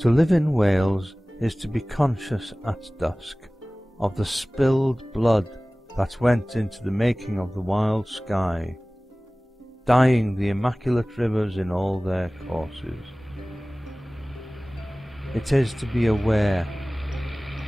To live in Wales is to be conscious at dusk of the spilled blood that went into the making of the wild sky, dyeing the immaculate rivers in all their courses. It is to be aware,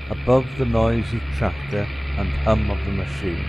above the noisy tractor and hum of the machine,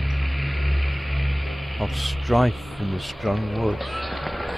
of strife in the strung woods,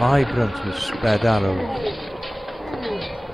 vibrant with sped arrows.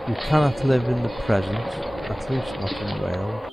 You cannot live in the present, at least not in Wales.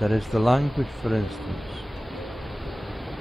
There is the language, for instance,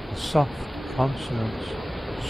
the soft consonants,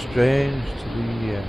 strange to the ear.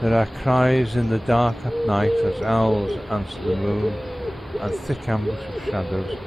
There are cries in the dark at night as owls answer the moon, and thick ambush of shadows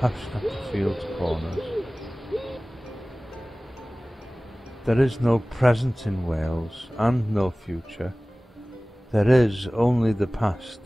hushed at the field's corners. There is no present in Wales, and no future. There is only the past,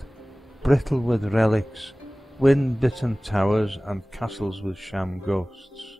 brittle with relics, wind-bitten towers and castles with sham ghosts,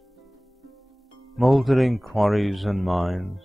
mouldering quarries and mines,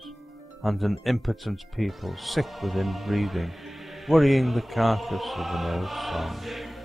and an impotent people sick with inbreeding, worrying the carcass of an old song.